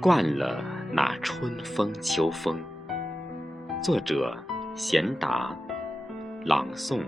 惯了那春风秋风。作者：贤达，朗诵：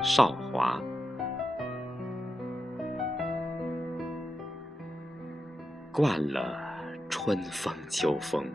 少华。惯了春风秋风，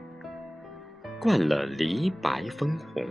惯了梨白分红，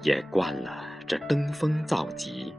也惯了这登峰造极，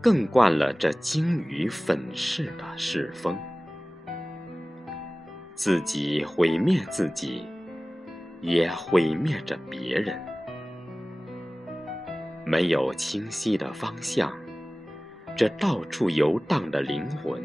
更惯了这精于粉饰的世风。自己毁灭自己，也毁灭着别人。没有清晰的方向，这到处游荡的灵魂，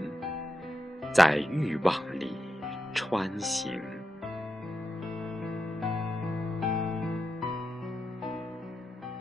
在欲望里穿行。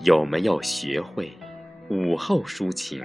有没有学会午后抒情，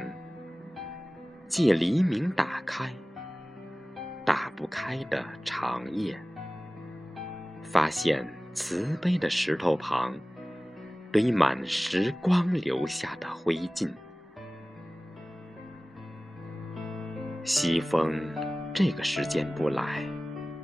借黎明打开？不开的长夜，发现慈悲的石头旁堆满时光留下的灰烬。西风这个时间不来，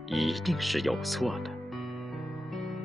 一定是有错的。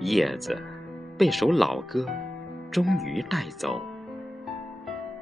叶子被首老歌终于带走，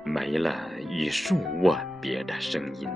没了与树握别的声音。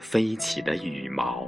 飞起的羽毛，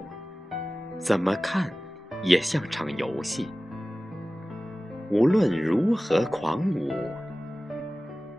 怎么看也像场游戏。无论如何狂舞，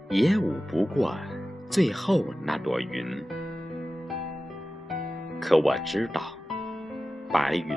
也舞不过最后那朵云。可我知道，白云、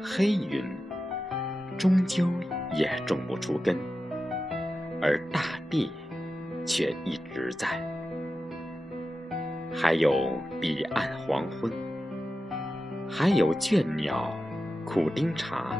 黑云，终究也种不出根，而大地却一直在。还有彼岸黄昏，还有倦鸟苦丁茶，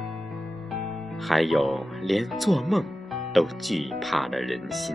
还有连做梦都惧怕的人心。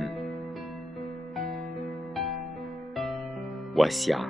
我想，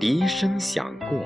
笛声响过，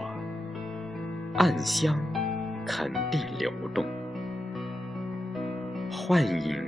暗香肯定流动，幻影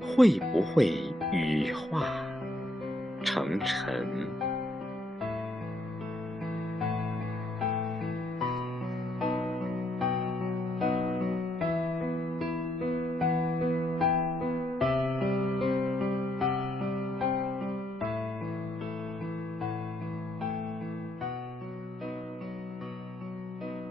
会不会羽化成尘？